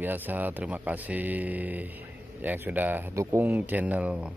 biasa terima kasih yang sudah dukung channel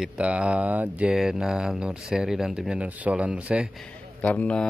kita Jenal Nurseri dan timnya Nursolan Nurseh. Karena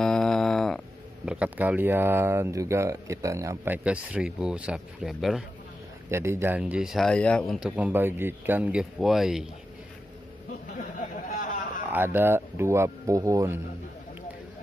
berkat kalian juga kita nyampe ke 1000 subscriber. Jadi janji saya untuk membagikan giveaway. Ada dua pohon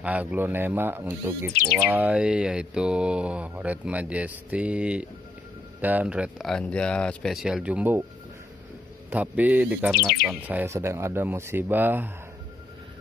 aglonema untuk giveaway yaitu red majesty dan red anja spesial jumbo. Tapi dikarenakan saya sedang ada musibah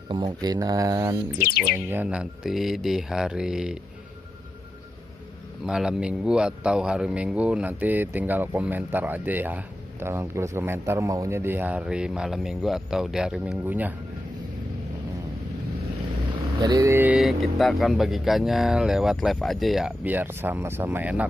kemungkinan giveaway-nya nanti di hari malam minggu atau hari minggu nanti tinggal komentar aja ya. Tolong tulis komentar maunya di hari malam minggu atau di hari minggunya jadi kita akan bagikannya lewat live aja ya biar sama-sama enak.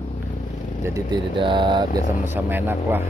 Jadi tidak biar sama-sama enak lah.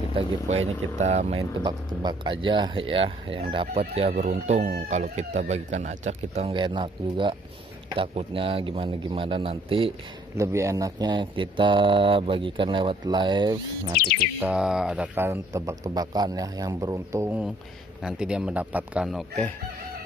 Kita giveaway-nya kita main tebak-tebak aja ya yang dapat ya beruntung. Kalau kita bagikan acak kita nggak enak juga takutnya gimana-gimana nanti lebih enaknya kita bagikan lewat live. Nanti kita adakan tebak-tebakan ya yang beruntung nanti dia mendapatkan oke? Okay?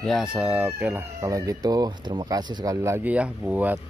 ya oke okay lah kalau gitu terima kasih sekali lagi ya buat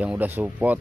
yang udah support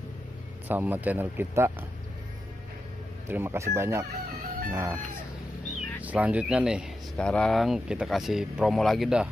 sama channel kita. Terima kasih banyak. Nah selanjutnya nih sekarang kita kasih promo lagi dah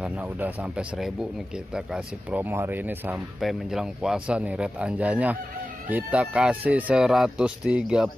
karena udah sampai 1000 nih kita kasih promo hari ini sampai menjelang puasa nih red anjanya. Kita kasih 130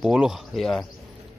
ya.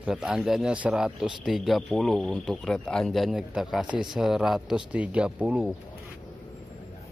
Red anjanya 130 untuk red anjanya kita kasih 130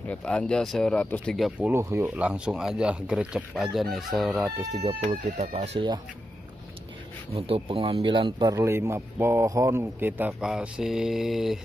red anja 130 yuk langsung aja gercep aja nih 130 kita kasih ya. Untuk pengambilan per 5 pohon kita kasih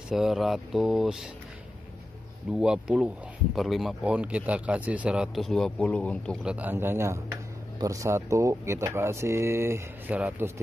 120 per 5 pohon kita kasih 120 untuk red anjanya per satu kita kasih 130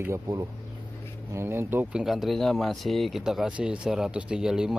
ini untuk pink country-nya masih kita kasih 135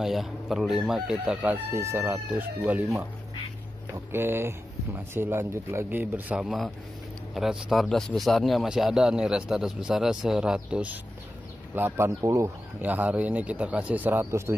ya. Per 5 kita kasih 125 oke masih lanjut lagi bersama red stardust besarnya. Masih ada nih red stardust besarnya 180 ya hari ini kita kasih 170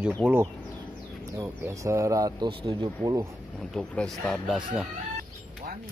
oke 170 untuk red stardustnya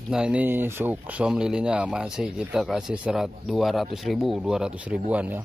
Nah ini suksom lilinya masih kita kasih serat 200 ribu 200 ribuan ya.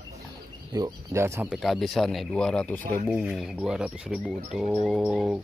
Yuk jangan sampai kehabisan nih 200 ribu 200 ribu untuk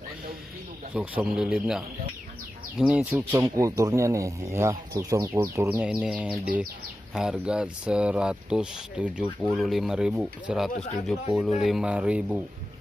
suksom lilinnya ini suksom kulturnya nih ya. Suksom kulturnya ini di harga 175.000 175.000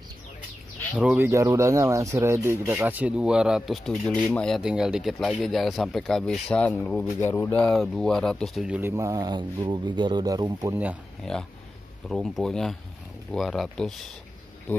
Ruby Garudanya masih ready. Kita kasih 275 ya tinggal dikit lagi. Jangan sampai kehabisan Ruby Garuda. 275 Ruby Garuda rumpunnya ya rumpunnya 275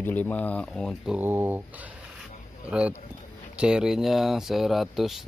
untuk red cherry-nya 160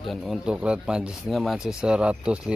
dan untuk red majesty masih 150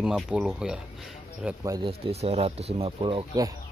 ya. Red majesty 150 oke. okay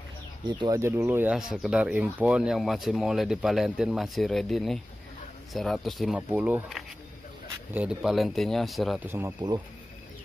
itu aja dulu ya sekedar impon yang masih mulai di Valentin masih ready nih. 150 jadi Valentinnya 150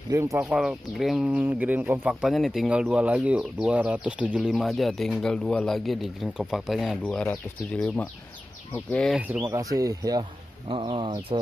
green fakal green green kompaktanya nih tinggal dua lagi 275 aja tinggal dua lagi di green kompaktanya 275 oke terima kasih ya. Uh -uh, se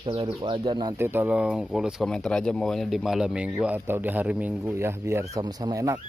itu aja. Nanti tolong tulis komentar aja maunya di malam minggu atau di hari minggu ya biar sama-sama enak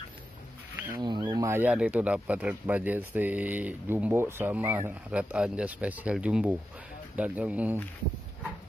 Hmm, lumayan itu dapat red majesty jumbo sama red anja spesial jumbo. Dan yang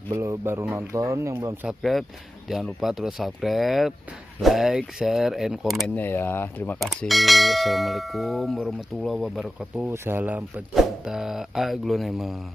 belum baru nonton yang belum subscribe jangan lupa terus subscribe like share and komennya ya. Terima kasih. Assalamualaikum warahmatullahi wabarakatuh. Salam pencinta aglonema